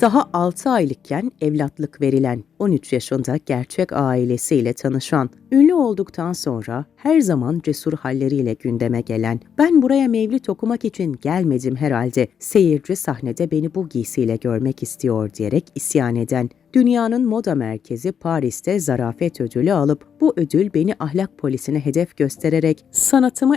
Daha 6 aylıkken evlatlık verilen 13 yaşında gerçek ailesiyle tanışan, ünlü olduktan sonra her zaman cesur halleriyle gündeme gelen, ben buraya mevlüt okumak için gelmedim herhalde, seyirci sahnede beni bu giysiyle görmek istiyor diyerek isyan eden, dünyanın moda merkezi Paris'te zarafet ödülü alıp bu ödül beni ahlak polisine hedef göstererek sanatımı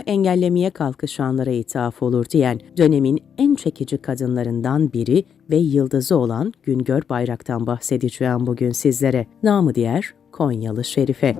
engellemeye kalkışanlara ithaf olur diyen dönemin en çekici kadınlarından biri ve yıldızı olan Güngör Bayrak'tan bahsedeceğim bugün sizlere. Namı diğer Konyalı Şerife.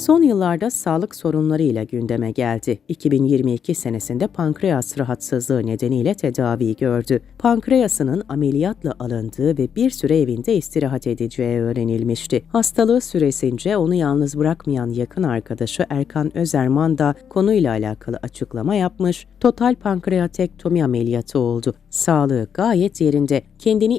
Son yıllarda sağlık sorunlarıyla gündeme geldi. 2022 senesinde pankreas rahatsızlığı nedeniyle tedavi gördü. Pankreasının ameliyatla alındığı ve bir süre evinde istirahat edeceği öğrenilmişti. Hastalığı süresince onu yalnız bırakmayan yakın arkadaşı Erkan Özerman da konuyla alakalı açıklama yapmış. Total pankreatektomi ameliyatı oldu. Sağlığı gayet yerinde, kendini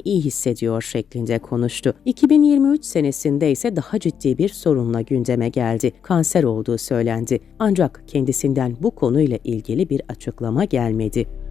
iyi hissediyor şeklinde konuştu. 2023 senesinde ise daha ciddi bir sorunla gündeme geldi. Kanser olduğu söylendi. Ancak kendisinden bu konuyla ilgili bir açıklama gelmedi.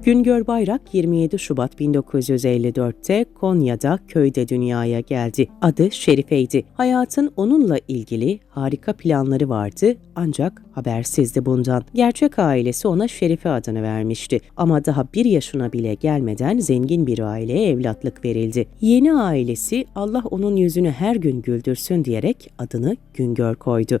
Güngör Bayrak 27 Şubat 1954'te Konya'da köyde dünyaya geldi. Adı Şerife'ydi. Hayatın onunla ilgili harika planları vardı ancak habersizdi bundan. Gerçek ailesi ona Şerife adını vermişti ama daha bir yaşına bile gelmeden zengin bir aileye evlatlık verildi. Yeni ailesi Allah onun yüzünü her gün güldürsün diyerek adını Güngör koydu.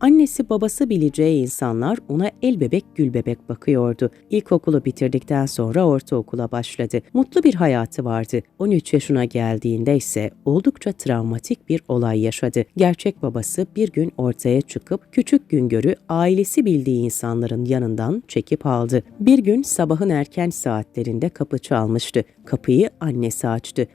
Annesi babası bileceği insanlar ona el bebek gül bebek bakıyordu. İlkokulu bitirdikten sonra ortaokula başladı. Mutlu bir hayatı vardı. 13 yaşına geldiğinde ise oldukça travmatik bir olay yaşadı. Gerçek babası bir gün ortaya çıkıp küçük Güngör'ü ailesi bildiği insanların yanından çekip aldı. Bir gün sabahın erken saatlerinde kapı çalmıştı. Kapıyı annesi açtı.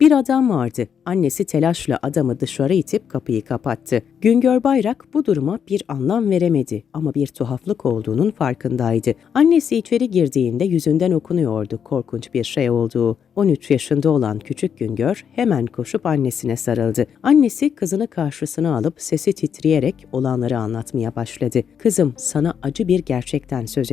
Bir adam vardı. Annesi telaşla adamı dışarı itip kapıyı kapattı. Güngör Bayrak bu duruma bir anlam veremedi ama bir tuhaflık olduğunun farkındaydı. Annesi içeri girdiğinde yüzünden okunuyordu korkunç bir şey olduğu. 13 yaşında olan küçük Güngör hemen koşup annesine sarıldı. Annesi kızını karşısına alıp sesi titreyerek olanları anlatmaya başladı. Kızım sana acı bir gerçekten söz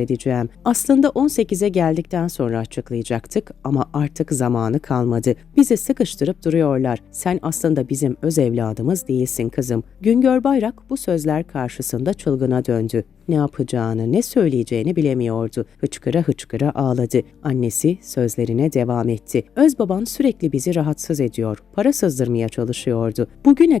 edeceğim. Aslında 18'e geldikten sonra açıklayacaktık ama artık zamanı kalmadı. Bizi sıkıştırıp duruyorlar. Sen aslında bizim öz evladımız değilsin kızım. Güngör Bayrak bu sözler karşısında çılgına döndü. Ne yapacağını, ne söyleyeceğini bilemiyordu. Hıçkıra hıçkıra ağladı. Annesi sözlerine devam etti. Öz baban sürekli bizi rahatsız ediyor. Para sızdırmaya çalışıyordu. Bugüne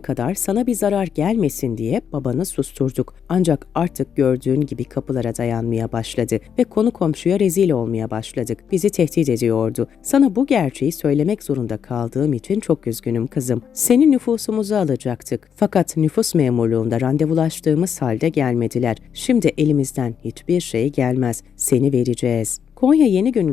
kadar sana bir zarar gelmesin diye babanı susturduk. Ancak artık gördüğün gibi kapılara dayanmaya başladı ve konu komşuya rezil olmaya başladık. Bizi tehdit ediyordu. Sana bu gerçeği söylemek zorunda kaldığım için çok üzgünüm kızım. Seni nüfusumuza alacaktık. Fakat nüfus memurluğunda randevulaştığımız halde gelmediler. Şimdi elimizden hiçbir şey gelmez. Seni vereceğiz. Konya Yeni Gün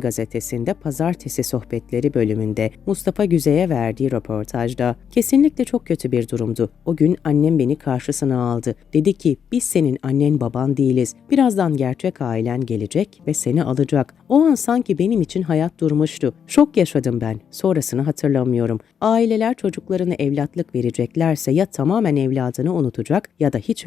gazetesinde Pazartesi Sohbetleri bölümünde Mustafa Güzey'e verdiği röportajda kesinlikle çok kötü bir durumdu. O gün annem beni karşısına aldı. Dedi ki biz senin annen baban değiliz. Birazdan gerçek ailen gelecek ve seni alacak. O an sanki benim için hayat durmuştu. Şok yaşadım ben. Sonrasını hatırlamıyorum. Aileler çocuklarını evlatlık vereceklerse ya tamamen evladını unutacak ya da hiç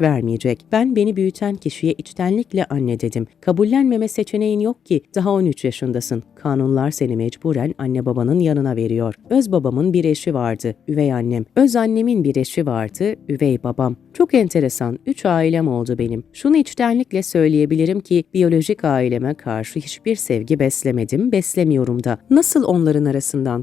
vermeyecek. Ben beni büyüten kişiye içtenlikle anne dedim. Kabullenmeme seçeneğin yok ki. Daha 13 yaşındasın. Kanunlar seni mecburen anne babanın yanına veriyor. Öz babamın bir eşi vardı, üvey annem. Öz annemin bir eşi vardı, üvey babam. Çok enteresan, üç ailem oldu benim. Şunu içtenlikle söyleyebilirim ki biyolojik aileme karşı hiçbir sevgi beslemedim, beslemiyorum da. Nasıl onların arasından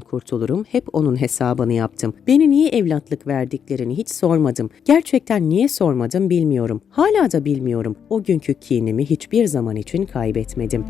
kurtulurum hep onun hesabını yaptım. Beni niye evlatlık verdiklerini hiç sormadım. Gerçekten niye sormadım bilmiyorum. Hala da bilmiyorum. O günkü kinimi hiçbir zaman için kaybetmedim.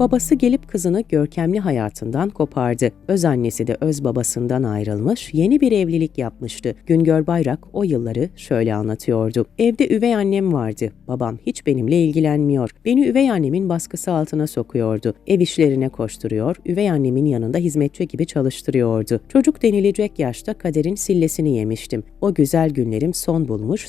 Babası gelip kızını görkemli hayatından kopardı. Öz annesi de öz babasından ayrılmış, yeni bir evlilik yapmıştı. Güngör Bayrak o yılları şöyle anlatıyordu. Evde üvey annem vardı. Babam hiç benimle ilgilenmiyor. Beni üvey annemin baskısı altına sokuyordu. Ev işlerine koşturuyor, üvey annemin yanında hizmetçi gibi çalıştırıyordu. Çocuk denilecek yaşta kaderin sillesini yemiştim. O güzel günlerim son bulmuş,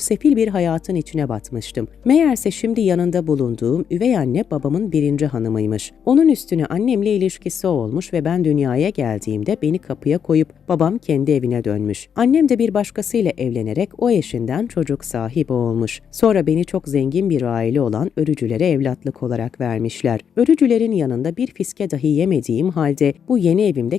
sefil bir hayatın içine batmıştım. Meğerse şimdi yanında bulunduğum üvey anne babamın birinci hanımıymış. Onun üstüne annemle ilişkisi olmuş ve ben dünyaya geldiğimde beni kapıya koyup babam kendi evine dönmüş. Annem de bir başkasıyla evlenerek o eşinden çocuk sahibi olmuş. Sonra beni çok zengin bir aile olan örücülere evlatlık olarak vermişler. Örücülerin yanında bir fiske dahi yemediğim halde bu yeni evimde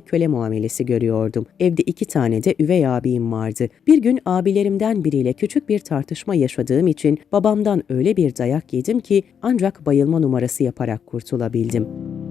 köle muamelesi görüyordum. Evde iki tane de üvey abim vardı. Bir gün abilerimden biriyle küçük bir tartışma yaşadığım için babamdan öyle bir dayak yedim ki ancak bayılma numarası yaparak kurtulabildim. time.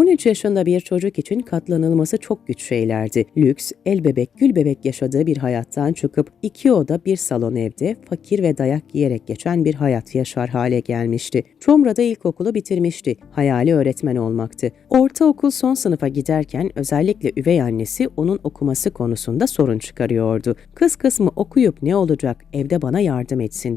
13 yaşında bir çocuk için katlanılması çok güç şeylerdi. Lüks, el bebek, gül bebek yaşadığı bir hayattan çıkıp iki oda bir salon evde fakir ve dayak yiyerek geçen bir hayat yaşar hale gelmişti. Çomra'da ilkokulu bitirmişti. Hayali öğretmen olmaktı. Ortaokul son sınıfa giderken özellikle üvey annesi onun okuması konusunda sorun çıkarıyordu. Kız kısmı okuyup ne olacak evde bana yardım etsin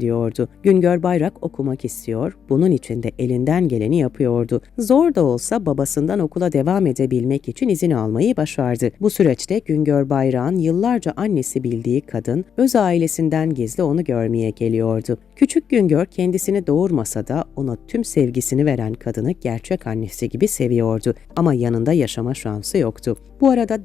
diyordu. Güngör Bayrak okumak istiyor, bunun için de elinden geleni yapıyordu. Zor da olsa babasından okula devam edebilmek için izin almayı başardı. Bu süreçte Güngör Bayrak'ın yıllarca annesi bildiği kadın öz ailesinden gizli onu görmeye geliyordu. Küçük Güngör kendisini doğurmasa da ona tüm sevgisini veren kadını gerçek annesi gibi seviyordu ama yanında yaşama şansı yoktu. Bu arada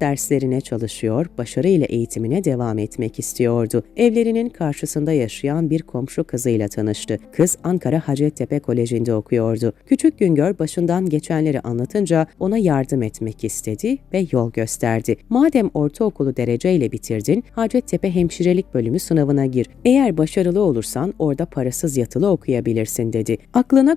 derslerine çalışıyor, başarıyla eğitimine devam etmek istiyordu. Evlerinin karşısında yaşayan bir komşu kızıyla tanıştı. Kız Ankara Hacettepe Koleji'nde okuyordu. Küçük Güngör başından geçenleri anlatınca ona yardım etmek istedi ve yol gösterdi. Madem ortaokulu dereceyle bitirdin, Hacettepe Hemşirelik Bölümü sınavına gir. Eğer başarılı olursan orada parasız yatılı okuyabilirsin dedi. Aklına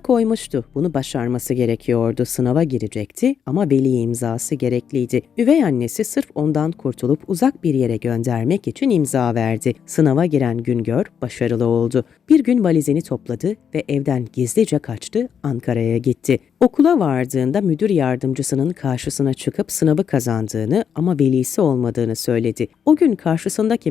koymuştu. Bunu başarması gerekiyordu. Sınava girecekti ama veli imzası gerekliydi. Üvey annesi sırf ondan kurtulup uzak bir yere göndermek için imza verdi. Sınava giren Güngör başarılı oldu. Bir gün valizini topladı ve evden gizlice kaçtı, Ankara'ya gitti. Okula vardığında müdür yardımcısının karşısına çıkıp sınavı kazandığını ama velisi olmadığını söyledi. O gün karşısındaki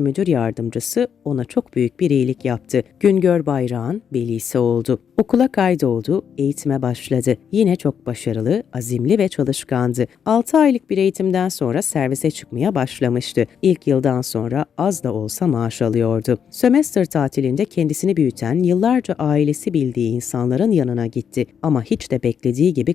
müdür yardımcısı ona çok büyük bir iyilik yaptı. Güngör Bayrağın velisi oldu. Okula kaydoldu, eğitime başladı. Yine çok başarılı, azimli ve çalışkandı. 6 aylık bir eğitimden sonra servise çıkmaya başlamıştı. İlk yıldan sonra az da olsa maaş alıyordu. Sömestr tatilinde kendisini büyüten, yıllarca ailesi bildiği insanların yanına gitti ama hiç de beklediği gibi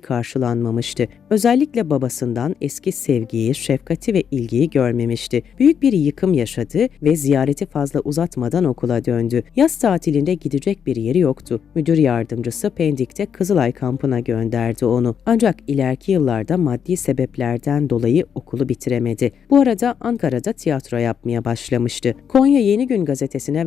karşılanmamıştı. Özellikle babasından eski sevgiyi, şefkati ve ilgiyi görmemişti. Büyük bir yıkım yaşadı ve ziyareti fazla uzatmadan okula döndü. Yaz tatilinde gidecek bir yeri yoktu. Müdür yardımcısı Pendik'te Kızılay kampına gönderdi onu. Ancak ileriki yıllarda maddi sebeplerden dolayı okulu bitiremedi. Bu arada Ankara'da tiyatro yapmaya başlamıştı. Konya Yeni Gün gazetesine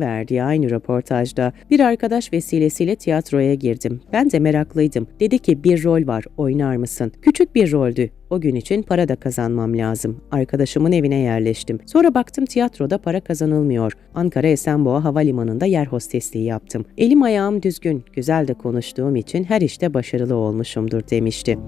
verdiği aynı röportajda bir arkadaş vesilesiyle tiyatroya girdim. Ben de meraklıydım. Dedi ki bir rol var oynar mısın? Küçük bir roldü. O gün için para da kazanmam lazım. Arkadaşımın evine yerleştim. Sonra baktım tiyatroda para kazanılmıyor. Ankara Esenboğa Havalimanı'nda yer hostesliği yaptım. Elim ayağım düzgün, güzel de konuştuğum için her işte başarılı olmuşumdur demişti.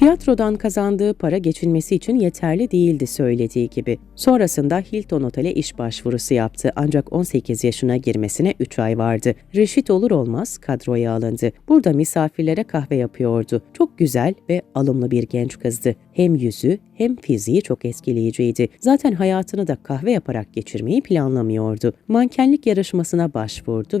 Tiyatrodan kazandığı para geçinmesi için yeterli değildi söylediği gibi. Sonrasında Hilton Otel'e iş başvurusu yaptı ancak 18 yaşına girmesine 3 ay vardı. Reşit olur olmaz kadroya alındı. Burada misafirlere kahve yapıyordu. Çok güzel ve alımlı bir genç kızdı. Hem yüzü hem fiziği çok etkileyiciydi. Zaten hayatını da kahve yaparak geçirmeyi planlamıyordu. Mankenlik yarışmasına başvurdu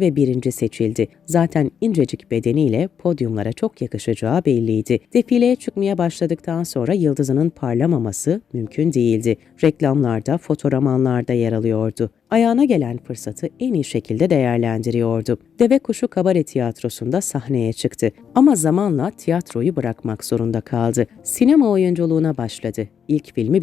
ve birinci seçildi. Zaten incecik bedeniyle podyumlara çok yakışacağı belliydi. Defileye çıkmaya başladıktan sonra yıldızının parlamaması mümkün değildi. Reklamlarda, fotoğramanlarda yer alıyordu ayağına gelen fırsatı en iyi şekilde değerlendiriyordu. Deve Kuşu Kabare Tiyatrosu'nda sahneye çıktı ama zamanla tiyatroyu bırakmak zorunda kaldı. Sinema oyunculuğuna başladı. İlk filmi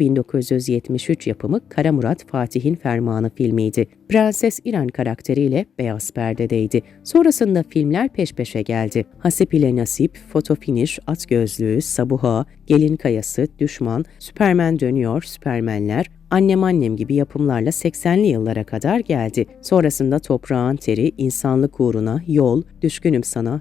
1973 yapımı Kara Murat Fatih'in Fermanı filmiydi. Prenses İran karakteriyle beyaz perdedeydi. Sonrasında filmler peş peşe geldi. Hasip ile Nasip, Foto Finish, At Gözlüğü, Sabuha, Gelin Kayası, Düşman, Süpermen Dönüyor, Süpermenler, Annem Annem gibi yapımlarla 80'li yıllara kadar geldi. Sonrasında Toprağın Teri, İnsanlık Uğruna, Yol, Düşkünüm Sana,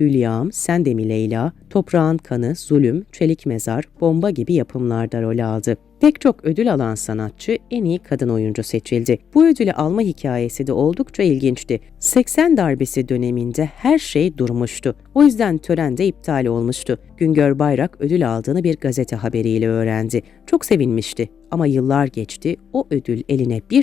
Hülya'm, Sen de Leyla, Toprağın Kanı, Zulüm, Çelik Mezar, Bomba gibi yapımlarda rol aldı aldı. Pek çok ödül alan sanatçı en iyi kadın oyuncu seçildi. Bu ödülü alma hikayesi de oldukça ilginçti. 80 darbesi döneminde her şey durmuştu. O yüzden tören de iptal olmuştu. Güngör Bayrak ödül aldığını bir gazete haberiyle öğrendi. Çok sevinmişti ama yıllar geçti, o ödül eline bir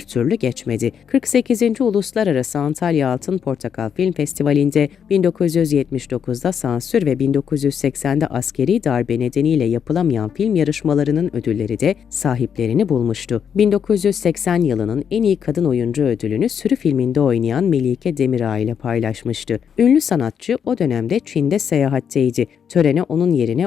türlü geçmedi. 48. Uluslararası Antalya Altın Portakal Film Festivali'nde 1979'da sansür ve 1980'de askeri darbe nedeniyle yapılamayan film yarışmalarının ödülleri de sahiplerini bulmuştu. 1980 yılının en iyi kadın oyuncu ödülünü sürü filminde oynayan Melike Demirağ ile paylaşmıştı. Ünlü sanatçı o dönemde Çin'de seyahatteydi. Törene onun yerine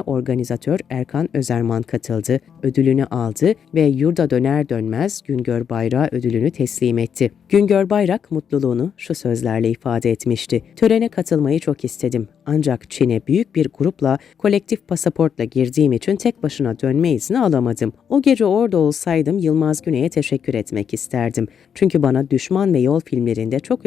organizatör Erkan Özerman katıldı, ödülünü aldı ve yurda döner dönmez Güngör Bayrak'a ödülünü teslim etti. Güngör Bayrak mutluluğunu şu sözlerle ifade etmişti. Törene katılmayı çok istedim ancak Çin'e büyük bir grupla kolektif pasaportla girdiğim için tek başına dönme izni alamadım. O gece orada olsaydım Yılmaz Güney'e teşekkür etmek isterdim. Çünkü bana Düşman ve Yol filmlerinde çok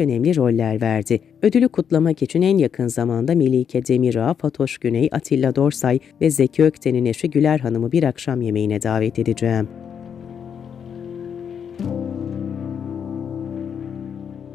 önemli roller verdi. Ödülü kutlamak için en yakın zamanda Melike Demirağ, Fatoş Güney, Atilla Dorsay ve Zeki Ökten'in eşi Güler Hanım'ı bir akşam yemeğine davet edeceğim.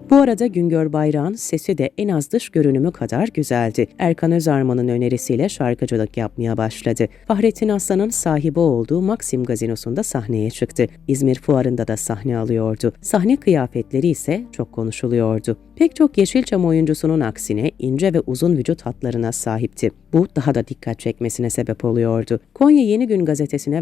Bu arada Güngör Bayrağ'ın sesi de en az dış görünümü kadar güzeldi. Erkan Özarman'ın önerisiyle şarkıcılık yapmaya başladı. Fahrettin Aslan'ın sahibi olduğu Maxim Gazinosu'nda sahneye çıktı. İzmir Fuarı'nda da sahne alıyordu. Sahne kıyafetleri ise çok konuşuluyordu. Pek çok Yeşilçam oyuncusunun aksine ince ve uzun vücut hatlarına sahipti. Bu daha da dikkat çekmesine sebep oluyordu. Konya Yeni Gün gazetesine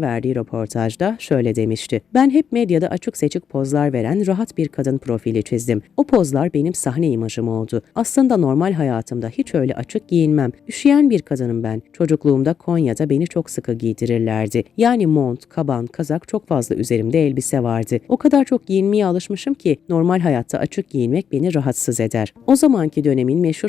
verdiği röportajda şöyle demişti. Ben hep medyada açık seçik pozlar veren rahat bir kadın profili çizdim. O pozlar benim sahne imajım oldu. Aslında normal hayatımda hiç öyle açık giyinmem. Üşüyen bir kadınım ben. Çocukluğumda Konya'da beni çok sıkı giydirirlerdi. Yani mont, kaban, kazak çok fazla üzerimde elbise vardı. O kadar çok giyinmeye alışmışım ki normal hayatta açık giyinmek beni rahatsız eder. O zamanki dönemin meşhur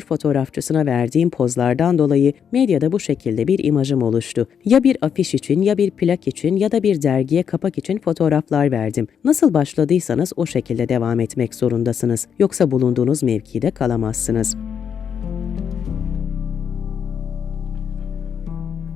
fotoğrafçısına verdiğim pozlardan dolayı medyada bu şekilde bir imajım oluştu. Ya bir afiş için ya bir plak için ya da bir dergiye kapak için fotoğraflar verdim. Nasıl başladıysanız o şekilde devam etmek zorundasınız. Yoksa bulunduğunuz mevkide kalamazsınız.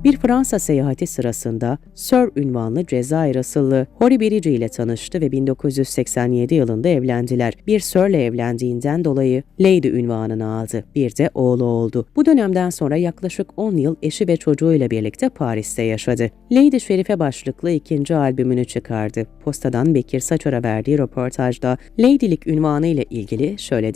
Bir Fransa seyahati sırasında Sir ünvanlı Cezayir asıllı Hori Birici ile tanıştı ve 1987 yılında evlendiler. Bir Sir'le evlendiğinden dolayı Lady ünvanını aldı. Bir de oğlu oldu. Bu dönemden sonra yaklaşık 10 yıl eşi ve çocuğuyla birlikte Paris'te yaşadı. Lady Şerife başlıklı ikinci albümünü çıkardı. Postadan Bekir Saçar'a verdiği röportajda Lady'lik ünvanı ile ilgili şöyle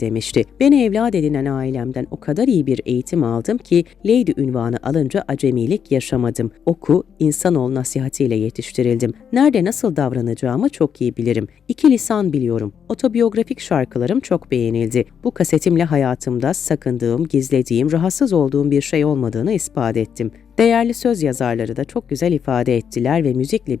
demişti. Beni evlat edinen ailemden o kadar iyi bir eğitim aldım ki Lady ünvanı alınca acemilik yaşamadım. Oku, insanoğlu nasihatiyle yetiştirildim. Nerede nasıl davranacağımı çok iyi bilirim. İki lisan biliyorum. Otobiyografik şarkılarım çok beğenildi. Bu kasetimle hayatımda sakındığım, gizlediğim, rahatsız olduğum bir şey olmadığını ispat ettim. Değerli söz yazarları da çok güzel ifade ettiler ve müzikle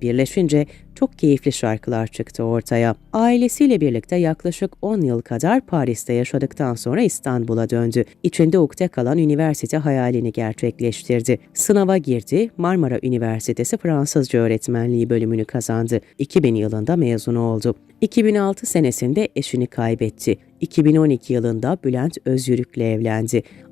birleşince çok keyifli şarkılar çıktı ortaya. Ailesiyle birlikte yaklaşık 10 yıl kadar Paris'te yaşadıktan sonra İstanbul'a döndü. İçinde ukde kalan üniversite hayalini gerçekleştirdi. Sınava girdi, Marmara Üniversitesi Fransızca öğretmenliği bölümünü kazandı. 2000 yılında mezun oldu. 2006 senesinde eşini kaybetti. 2012 yılında Bülent Özyürük'le evlendi.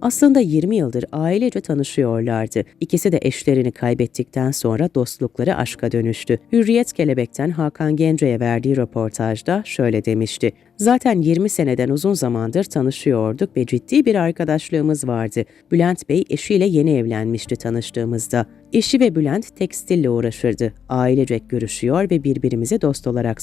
Aslında 20 yıldır ailece tanışıyorlardı. İkisi de eşlerini kaybettikten sonra dostlukları aşka dönüştü. Hürriyet Kelebek'ten Hakan Gence'ye verdiği röportajda şöyle demişti. Zaten 20 seneden uzun zamandır tanışıyorduk ve ciddi bir arkadaşlığımız vardı. Bülent Bey eşiyle yeni evlenmişti tanıştığımızda. Eşi ve Bülent tekstille uğraşırdı. Ailecek görüşüyor ve birbirimizi dost olarak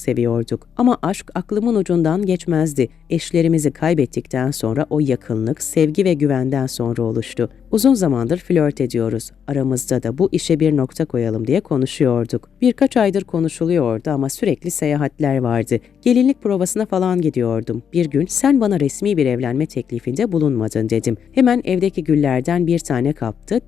seviyorduk. Ama aşk aklımın ucundan geçmezdi. Eşlerimizi kaybettikten sonra o yakınlık, sevgi ve güvenden sonra oluştu. Uzun zamandır flört ediyoruz. Aramızda da bu işe bir nokta koyalım diye konuşuyorduk. Birkaç aydır konuşuluyordu ama sürekli seyahatler vardı. Gelinlik provasına falan gidiyordum. Bir gün sen bana resmi bir evlenme teklifinde bulunmadın dedim. Hemen evdeki güllerden bir tane kaptı,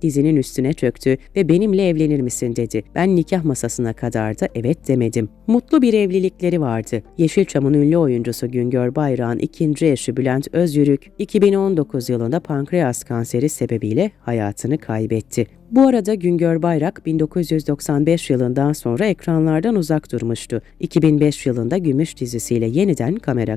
dizinin üstüne çöktü ve benimle evlenir misin dedi. Ben nikah masasına kadar da evet demedim. Mutlu bir evlilikleri vardı. Yeşilçam'ın ünlü oyuncusu Güngör Bayrak'ın ikinci eşi Bülent Özyürük 2019 yılında pankreas kanseri sebebiyle hayatını kaybetti. Bu arada Güngör Bayrak 1995 yılından sonra ekranlardan uzak durmuştu. 2005 yılında Gümüş dizisiyle yeniden kamera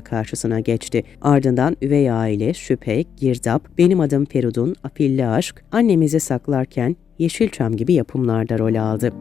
karşısına geçti. Ardından Üvey Aile, Şüphe, Girdap, Benim Adım Feridun, Afilli Aşk, Annemizi Saklarken, Yeşilçam gibi yapımlarda rol aldı.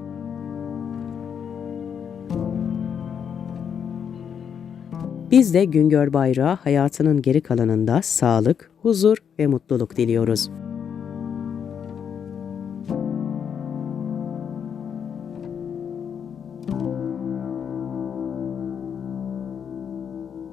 Biz de Güngör Bayrağı hayatının geri kalanında sağlık, huzur ve mutluluk diliyoruz.